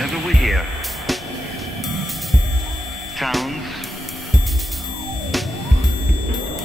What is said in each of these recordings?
Whenever we hear sounds,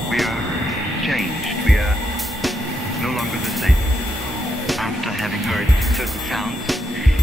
we are changed. We are no longer the same. After having heard certain sounds,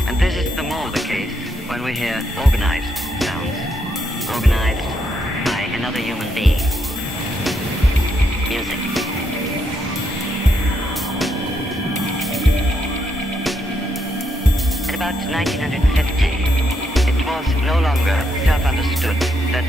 and this is the more the case when we hear organized sounds, organized by another human being. Music. About 1950, it was no longer self-understood that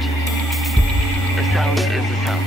A sound is a sound.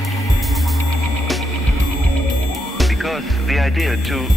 Because the idea to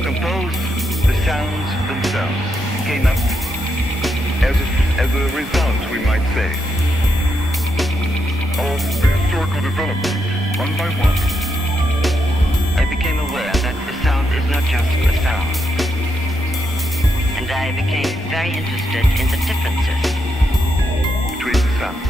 compose the sounds themselves came up as a, as a result, we might say, of the historical development, one by one. I became aware that the sound is not just I became very interested in the differences. between the sounds.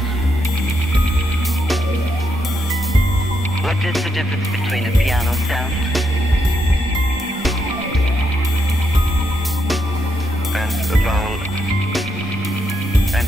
What is the difference between a piano sound and a vowel and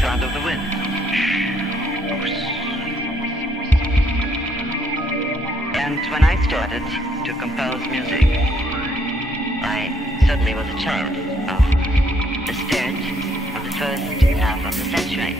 sound of the wind? And when I started to compose music, I certainly was a child of the spirit of the first half of the century.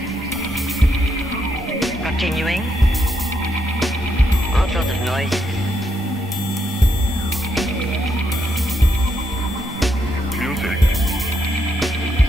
Continuing, all sorts of noises, music.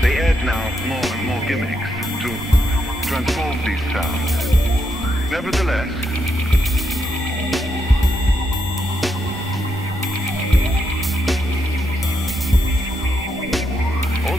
They add now more and more gimmicks to transform these sounds. Nevertheless,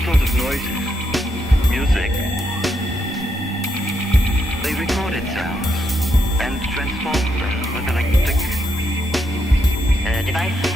all sorts of noises, music, they recorded sounds and transformed them with electric uh, devices.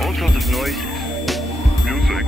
all sorts of noises, music.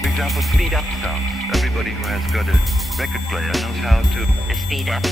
For example, speed up sounds. Everybody who has got a record player knows how to speed up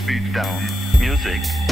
speed down music just by the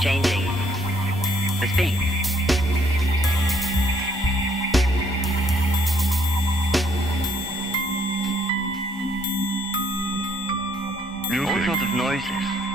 changing the speed. All sorts of noises.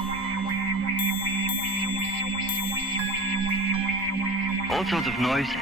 All sorts of noises.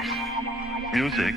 Music